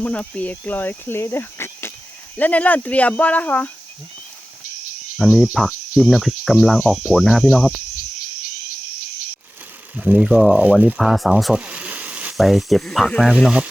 มุนเอาปีกลอยเคลดแล้วในเรื่องเตรียมบ่ละคะอันนี้ผักจิ้มน้ำพริกกำลังออกผลนะครับพี่น้องครับ อันนี้ก็วันนี้พาสาวสดไปเก็บผักนะครับพี่น้องครับ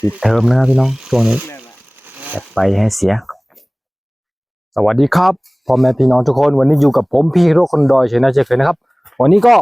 ปิดเทอมนะครับพี่น้องช่วงนี้จะไปให้เสีย สวัสดีครับพ่อแม่พี่น้องทุกคนวันนี้อยู่กับผมพี่โรคคนดอยเชนะเจเคยนะครับ วันนี้ก็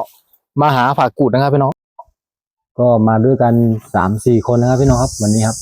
มาหาผักกูดนะครับพี่น้อง ก็มาด้วยกันสามสี่คนนะครับพี่น้องครับวันนี้ครับ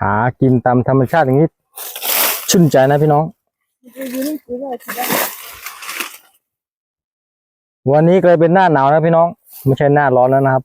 หากินตามธรรมชาติอย่างนี้ ชื่นใจนะพี่น้อง วันนี้กลายเป็นหน้าหนาวนะพี่น้อง ไม่ใช่หน้าร้อนแล้วนะครับ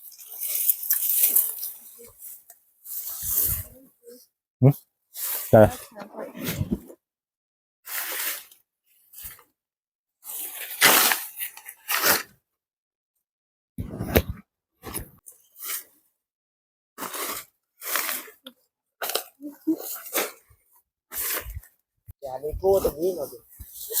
หึใช่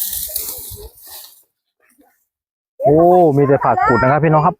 โอ้ มีแต่ผักกุดนะครับพี่น้องครับ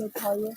อ่าไม่พอเยอะ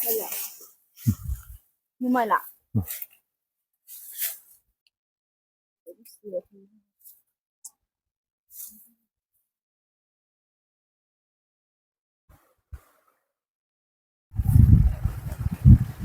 ไม่ละนี่ไม่ละ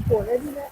โหได้ที่แล้ว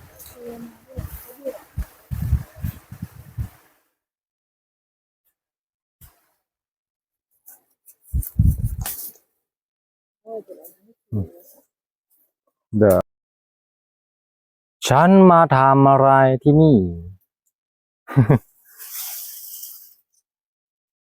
เดอฉันมาทำอะไรที่นี่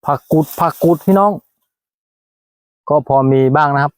ผักกูดผักกูดพี่น้อง ก็พอมีบ้างนะครับ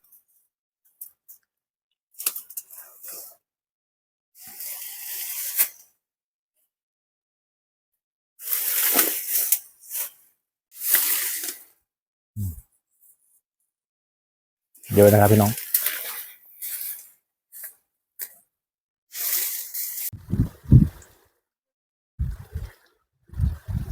เยอะนะครับพี่น้อง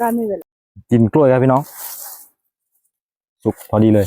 การไม่เป็นไรกินกล้วยครับพี่น้อง สุกพอดีเลย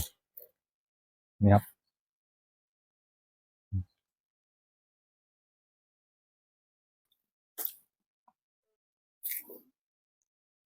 นี่ครับ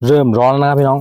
เริ่มร้อนแล้วนะครับพี่น้อง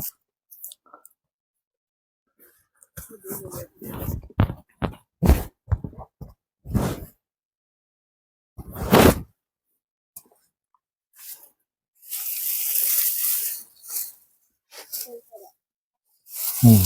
อืม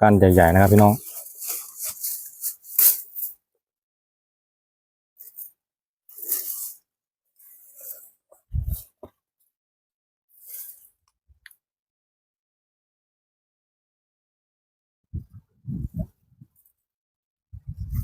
กันใหญ่ๆนะครับพี่น้อง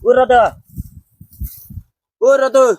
Burada. Burada.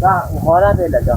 Dạ, hóa ra đây là cho.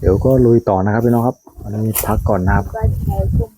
เดี๋ยวก็ลุยต่อนะครับพี่น้องครับวันนี้พักก่อนนะครับ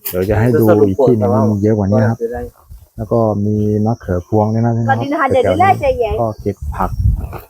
เดี๋ยวจะให้ดูอีกที่หนึงมันเยอะกว่านี้นะครับ แล้วก็มีมะเขือพวงด้วยนะพี่น้ก็องดินคหารับเดี๋ยวแถวได้นี้ใจใหญ่ก็เก็บผัก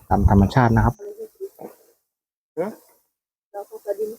ตามธรรมชาตินะครับเราก็ดิน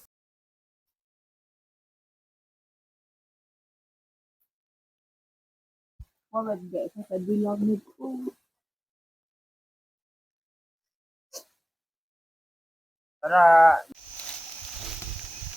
ว่าแบบเด็กก็ดินเรามีคู่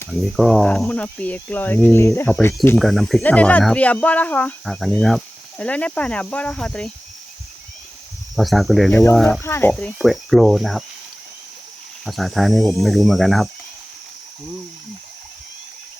อันนี้ก็มุนปีกลอยอันเคนี้ลียเอาไปจิ้มกับน้ำพริกแล้วอในร่อยเรานะครับเตรียมบ่ละค่ะผักอันนี้นะครับ แล้วในป่าเนี่ยบ่ละค่ะตรีภาษากะเหรี่ยงเรียกว่าเดี๋ยวต้องเลือกข้างไหนเปาะตรีเปะโปรนะครับ ภาษาไทยนี่ผมไม่รู้เหมือนกันนะครับ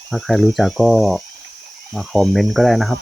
ถ้าใครรู้จักก็มาคอมเมนต์ก็ได้นะครับ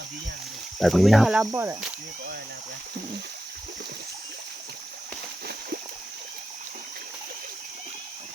แบบนี้ไม่นะได้ครับรับบ่เลย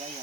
ต้นต้นด้วยเหร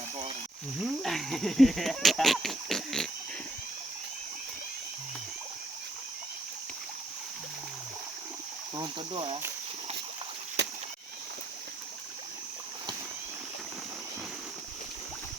อ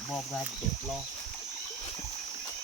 บอกว่าเด็กรอ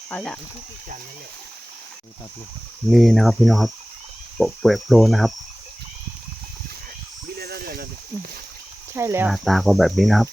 เอาละทุกจันนั่นแหละตัดเลยนี่นะครับพี่น้องครับโปะเปะโปรนะครับนี่เลยนะเดี๋ยวเราใช่หแล้วน้าตาก็แบบนี้นะครับ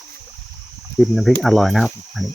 จิ้มน้ำพริกอร่อยนะครับ อันนี้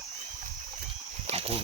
ขอพูด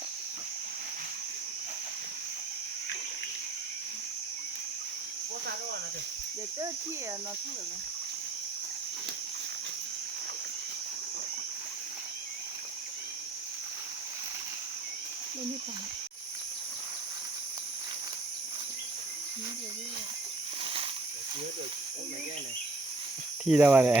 เลยป้าว่าเธอ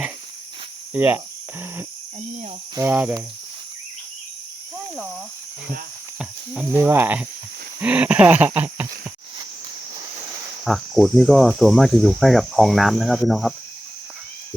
นี่เลยว่าดี เหรออันนี้ว่าผักกูดนี่ก็ส่วนมากจะอยู่ใกล้กับคลองน้ำนะครับพี่น้องครับ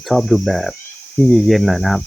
ชอบอยู่แบบที่เย็นๆหน่อยนะครับ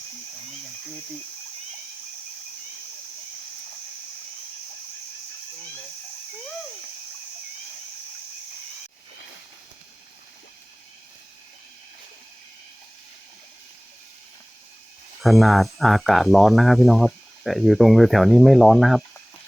ขนาดอากาศร้อนนะครับพี่น้องครับ แต่อยู่ตรงแถวนี้ไม่ร้อนนะครับ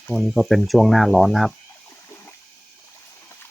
ช่วงนี้ก็เป็นช่วงหน้าร้อนนะครับ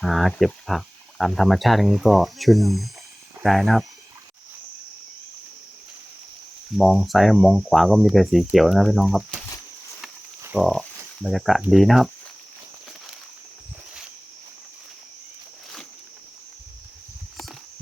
หาเก็บผักตามธรรมชาติอย่างนี้ก็ชื่นใจนะครับ มองซ้ายมองขวาก็มีแต่สีเขียวนะพี่น้องครับ ก็บรรยากาศดีนะครับ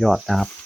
ยอดนะครับ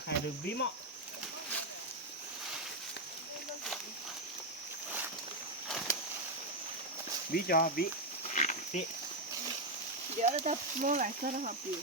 ว่าถ้าใครดึงบีมอะบีจอบี เดี๋ยวเราจะมองหลายเสื้อนะครับพี่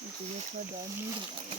มันจะเยอะเสื้อดอนนี่ถึงอะไร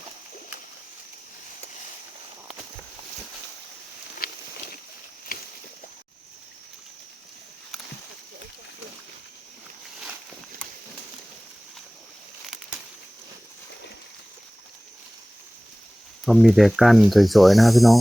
ก็มีแต่กั้นสวยๆนะครับพี่น้อง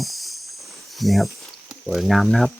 นี่ครับ สวยงามนะครับ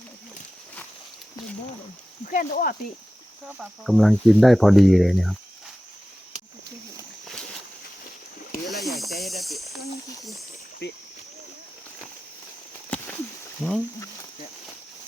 แค่ตัวอะพี่เสื้อปากกำลังกินได้พอดีเลยเนี่ยครับบีอะไรใหญ่ใจได้บี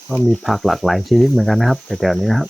ก็มีผักหลากหลายชนิดเหมือนกันนะครับแต่แถวนี้นะครับ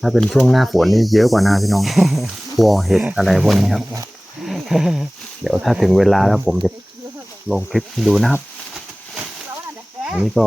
ถ้าเป็นช่วงหน้าฝนนี่เยอะกว่านาพี่น้องพวกเห็ดอะไรพวกนี้ครับ เดี๋ยวถ้าถึงเวลาแล้วผมจะลงคลิปให้ดูนะครับ อันนี้ก็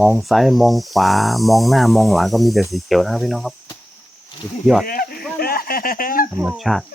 มองซ้ายมองขวามองหน้ามองหลังก็มีแต่สีเขียวนะครับพี่น้องครับสุดยอดธรรมชาติ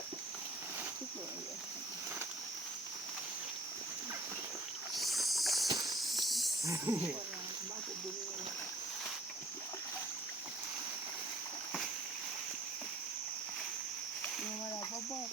อั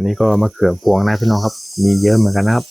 นนี้ก็มะเขือพวงนะพี่น้องครับ มีเยอะเหมือนกันนะครับ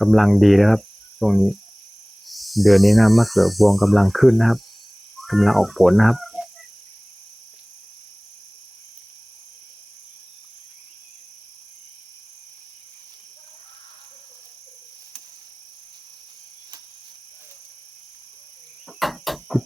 กำลังดีนะครับช่วงนี้ เดือนนี้นะมะเขือพวงกำลังขึ้นนะครับกำลังออกผลนะครับ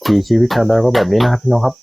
ถีชีวิตชาวดอยก็แบบนี้นะครับพี่น้องครับ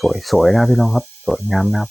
สวยสวยนะพี่น้องครับ สวยงามนะครับ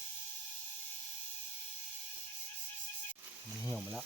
มันเหี่ยวมาแล้ว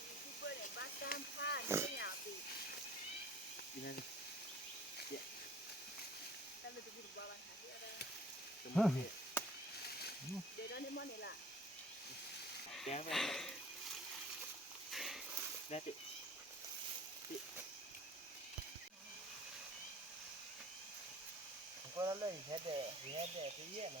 Ancora lei hede hede ti yena.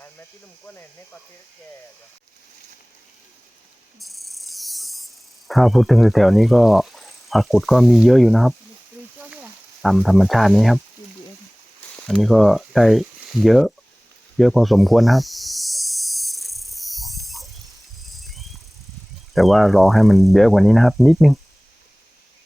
Ai metti lum ko ne ne ko te ke ja. ถ้าพูดถึงแถวๆนี้ก็ผักกุดก็มีเยอะอยู่นะครับ ตามธรรมชาตินี้ครับ อันนี้ก็ได้เยอะ เยอะพอสมควรนะครับ แต่ว่ารอให้มันเยอะกว่านี้นะครับ นิดนึง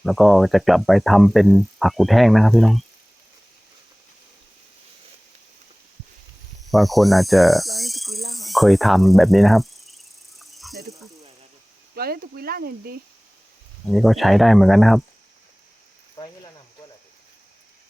แล้วก็จะกลับไปทำเป็นผักกุดแห้งนะครับพี่น้อง บางคนอาจจะเคยทำแบบนี้นะครับ Loalnya tu kuilan ni di. อันนี้ก็ใช้ได้เหมือนกันนะครับ Pa hila nam ko la.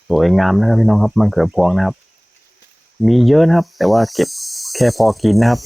สวยงามนะครับพี่น้องครับ มันเขือพวงนะครับ มีเยอะนะครับ แต่ว่าเก็บแค่พอกินนะครับ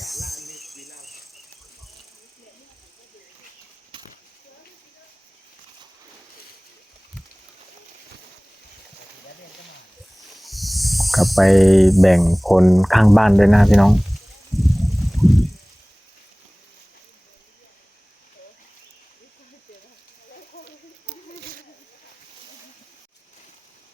ก็ไปแบ่งคนข้างบ้านด้วยนะพี่น้อง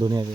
ดูเนี่ยดู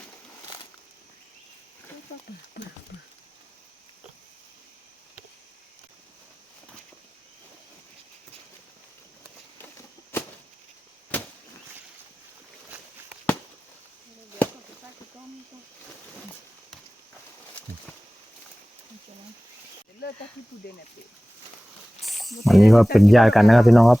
อันนี้ก็เป็นญาติกันนะครับพี่น้องครับ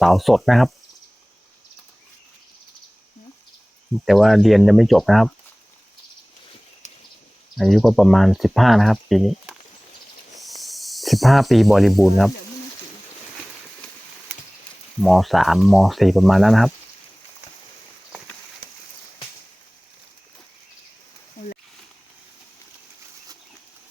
สาวสดนะครับ แต่ว่าเรียนยังไม่จบนะครับ อายุก็ประมาณสิบห้านะครับ ปีนี้สิบห้าปีบริบูรณ์ครับมสามมสี่ประมาณนั้นนะครับ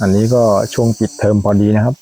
อันนี้ก็ช่วงปิดเทอมพอดีนะครับ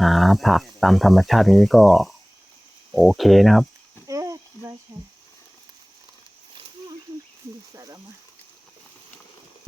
หาผักตามธรรมชาตินี้ก็โอเคนะครับ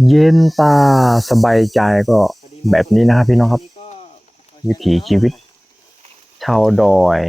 เย็นตาสบายใจก็แบบนี้นะครับพี่น้องครับ วิถีชีวิต ชาวดอย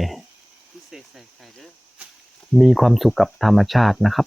มีความสุขกับธรรมชาตินะครับ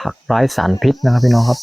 ผักไร้สารพิษนะครับพี่น้องครับ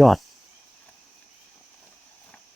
ยอด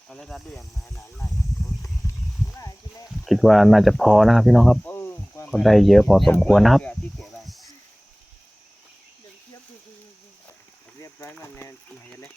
เอาแล้วรัดด้วยอันมาหลานไหลคิดว่าน่าจะพอนะครับพี่น้องครับเออก็ได้เยอะพอสมควรนะครับที่เก็บไว้เรียบร้อยมาแน่ไหนจะเล็ก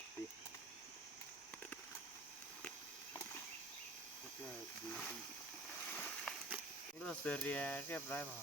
ดูเสียเรียเรียบร้อยมา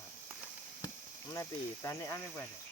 มันน่าปีตอนนี้อ้าไม่ไหวเลยเกลือแย่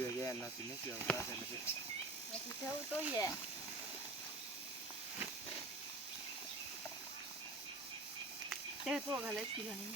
นะสิไม่เกลือก็จะไม่เจ้าตัวใหญ่เจ้าตัวกันเลยทีละนี้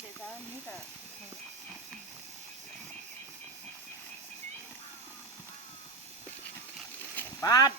เดี๋ยวจะนี่แต่ปาด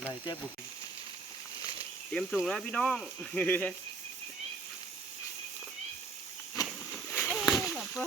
ไหลเจ๊บุกเตรียมถุงแล้วพี่น้อง เอ้ยแบบเปิดเด้อเดี๋ยวจะได้แหละ อ้า ว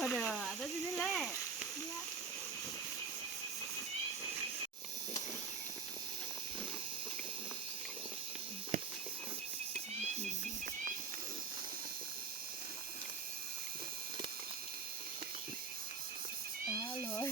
เลย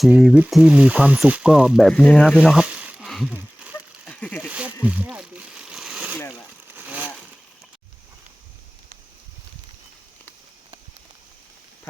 ชีวิตที่มีความสุขก็แบบนี้นะครับพี่น้องครับ ผ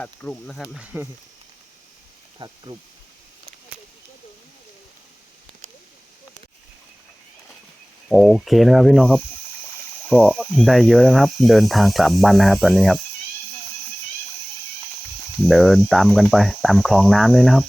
ักกลุ่มนะครับ ผักกลุ่มโอเคนะครับพี่น้องครับ ก็ได้เยอะแล้วครับ เดินทางกลับบ้านนะครับตอนนี้ครับ เดินตามกันไปตามคลองน้ำเลยนะครับ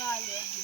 ว่าเลยด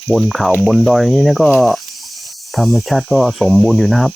ิ บนเขาบนดอยอย่างนี้นะก็ธรรมชาติก็สมบูรณ์อยู่นะครับ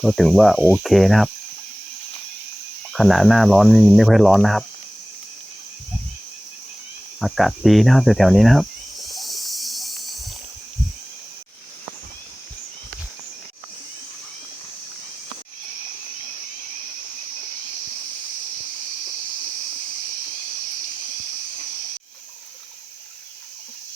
ก็ถึงว่าโอเคนะครับ ขณะหน้าร้อนนี่ไม่ค่อยร้อนนะครับ อากาศดีนะครับแถวๆนี้นะครับ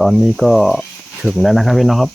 ตอนนี้ก็ถึงแล้วนะครับพี่น้องครับ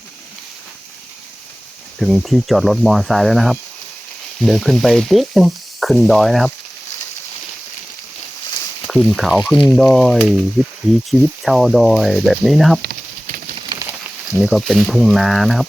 ถึงที่จอดรถมอเตอร์ไซค์แล้วนะครับ เดินขึ้นไปนิดนึงขึ้นดอยนะครับ ขึ้นเขาขึ้นดอย วิถีชีวิตชาวดอยแบบนี้นะครับ อันนี้ก็เป็นทุ่งนานะครับ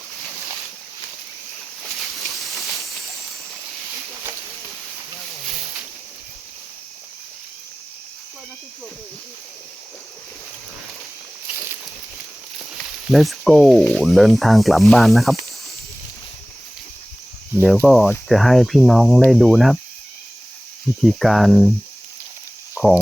Let's go เดินทางกลับบ้านนะครับ เดี๋ยวก็จะให้พี่น้องได้ดูนะครับ วิธีการของ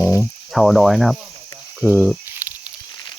ชาวดอยนะครับ คือ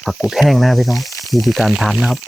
ผักกุดแห้งนะครับพี่น้อง วิธีการทานนะครับ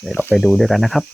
เดี๋ยวเราไปดูด้วยกันนะครับ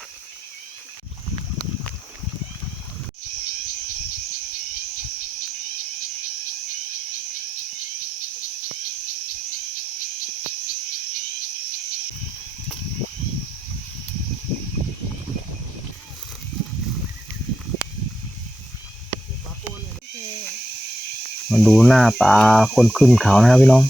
มาดูหน้าตาคนขึ้นเขานะครับพี่น้อง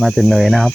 มาจะเหนื่อยนะครับ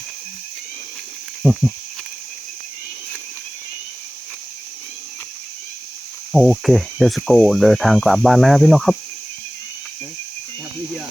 โอเคเดสโกเดินทางกลับบ้านนะครับพี่น้องครับครับพี่เดีย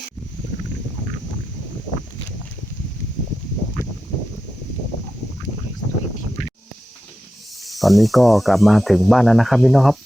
ตอนนี้ก็กลับมาถึงบ้านแล้วนะครับพี่น้องครับ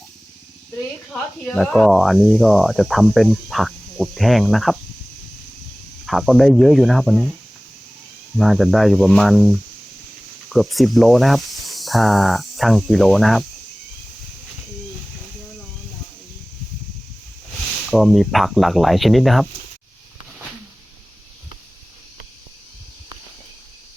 แล้วก็อันนี้ก็จะทำเป็นผัก กุดแห้งนะครับผักก็ได้เยอะอยู่นะครับวันนี้ น่าจะได้อยู่ประมาณเกือบสิบโลนะครับ ถ้าชั่งกิโลนะครับ ก็มีผักหลากหลายชนิดนะครับ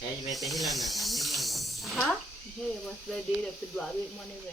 เฮ้ยไปเต้นที่ร้านนะ ฮะเฮ้ยว่าเซ Ready để tự đoán biết món này về.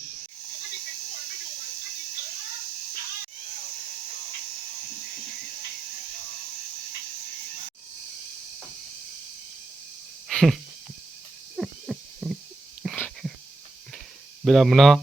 Bila mana?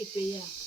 Ipe ya.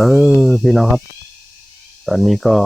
ออ พี่น้องครับ ตอนนี้ก็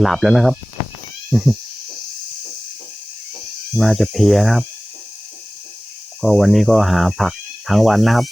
หลับแล้วนะครับ น่าจะเพลียนะครับ ก็วันนี้ก็หาผักทั้งวันนะครับ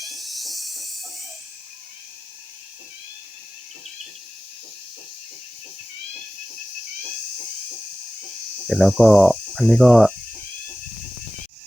เสร็จแล้วก็อันนี้ก็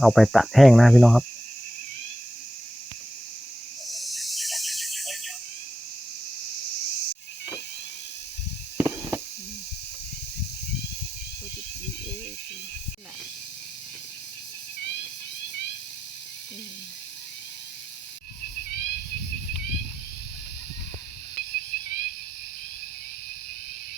เอาไปตัดแห้งนะพี่น้องครับ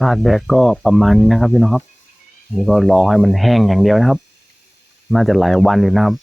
ธาตุแดดก็ประมาณนี้นะครับพี่น้องครับนี่ก็รอให้มันแห้งอย่างเดียวนะครับ น่าจะหลายวันอยู่นะครับ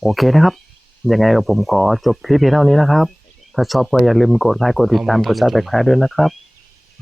โอเคนะครับ ยังไงกับผมขอจบคลิปเพียงเท่านี้นะครับ ถ้าชอบก็อย่าลืมกดไลค์ กดติดตาม กดซับสไครต์ด้วยนะครับ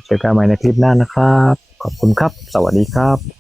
เจอกันใหม่ในคลิปหน้านะครับ ขอบคุณครับ สวัสดีครับ